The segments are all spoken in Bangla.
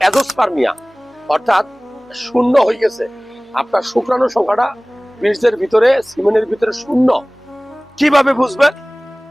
অ্যাজোস্পার্মিয়া অর্থাৎ শূন্য হয়ে গেছে। আপনার শুক্রাণু সংখ্যাটা বীর্যের ভিতরে, সিমেনের ভিতরে শূন্য। কীভাবে বুঝবেন?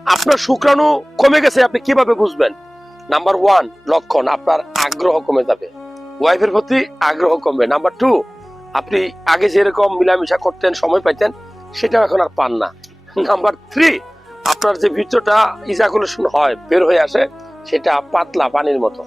আপনার শুক্রাণু কমে গেছে, আপনি কীভাবে বুঝবেন? নাম্বার ওয়ান লক্ষণ, আপনার আগ্রহ কমে যাবে। ওয়াইফের প্রতি আগ্রহ কমবে। নাম্বার টু আপনি আগে যেরকম মিলামিশা করতেন, সময় পাইতেন সেটা এখন আর পান না। নাম্বার থ্রি আপনার যে বীর্যটা ইজাকুলেশন হয়, বের হয়ে আসে, সেটা পাতলা পানির মতো।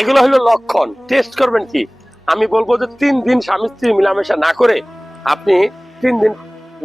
এগুলো হলো লক্ষণ। টেস্ট করবেন কি? আমি বলব যে তিন দিন স্বামী স্ত্রী মিলামেশা না করে আপনি তিন দিন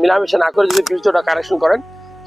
মিলামেশা না করে যদি বীর্যটা কারেকশন করেন,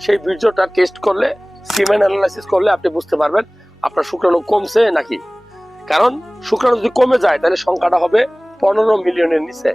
সেই বীর্যটা টেস্ট করলে সিমেন অ্যানালাইসিস করলে আপনি বুঝতে পারবেন আপনার শুক্রাণু কমছে নাকি। কারণ শুক্রাণু যদি কমে যায়, তাহলে সংখ্যাটা হবে পনেরো মিলিয়নের নিচে।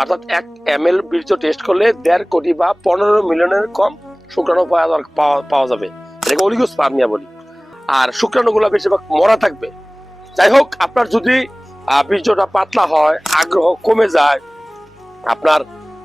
অর্থাৎ এক এম এল বীর্য টেস্ট করলে দেড় কোটি বা পনেরো মিলিয়নের কম শুক্রাণু পাওয়া পাওয়া যাবে। এটাকে অলিগোস্পার্মিয়া বলি। আর শুক্রাণুগুলো বেশিরভাগ মরা থাকবে। যাই হোক আপনার যদি বীর্যটা পাতলা হয়, আগ্রহ কমে যায়, আপনার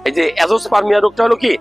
এই যে অ্যাজোস্পার্মিয়া রোগটা হলো কি,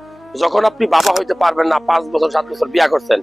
যখন আপনি বাবা হইতে পারবেন না, পাঁচ বছর, সাত বছর বিয়া করছেন,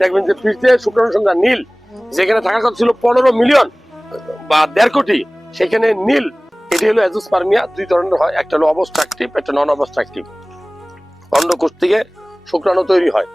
দেখবেন যে বীর্যের শুক্রাণু সংখ্যা নীল, যেখানে থাকার কথা ছিল পনেরো মিলিয়ন বা দেড় কোটি, সেখানে নীল, এটি হলো অ্যাজোস্পার্মিয়া, দুই ধরনের হয়, একটা হলো অবস্ট্রাকটিভ, একটা নন অবস্ট্রাকটিভ অন্ডকোষ থেকে শুক্রাণু তৈরি হয়।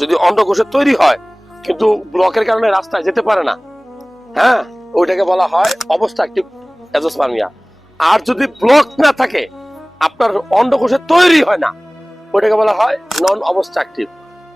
যদি অন্ডকোষের তৈরি হয়, কিন্তু ব্লকের কারণে রাস্তায় যেতে পারে না। হ্যাঁ? ওইটাকে বলা হয় অবস্ট্রাকটিভ অ্যাজোস্পার্মিয়া আর যদি ব্লক না থাকে, আপনার অন্ডকোষের তৈরি হয় না, ওইটাকে বলা হয় নন অবস্ট্রাকটিভ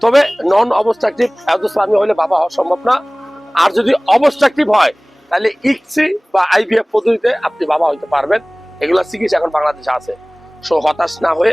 তবে নন অবস্ট্রাকটিভ হলে বাবা হওয়া সম্ভব না। আর যদি অবস্ট্রাকটিভ হয়, তাহলে বা আইভিএফ পদ্ধতিতে আপনি বাবা হইতে পারবেন। এগুলা চিকিৎসা এখন বাংলাদেশে আছে। সো হতাশ না হয়ে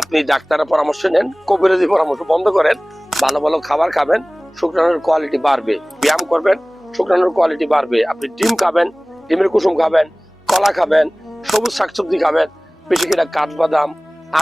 আপনি ডাক্তারের পরামর্শ নেন কবিরাজি পরামর্শ বন্ধ করেন, ভালো ভালো খাবার খাবেন শুক্রাণুর কোয়ালিটি বাড়বে, ব্যায়াম করবেন শুক্রাণুর কোয়ালিটি বাড়বে। আপনি ডিম খাবেন, ডিমের কুসুম খাবেন, কলা খাবেন, সবুজ শাকসবজি খাবেন, বেশি করে কাঠবাদাম,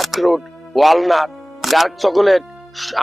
আখরোট ওয়ালনাট ডার্ক চকোলেট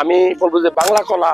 আমি বলব যে বাংলা কলা,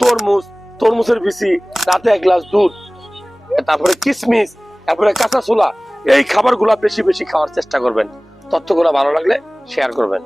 তরমুজ, তরমুজের বিচি, রাতে এক গ্লাস দুধ, তারপরে কিশমিশ তারপরে কাঁচা ছোলা, এই খাবারগুলা বেশি বেশি খাওয়ার চেষ্টা করবেন। তথ্যগুলো ভালো লাগলে শেয়ার করবেন।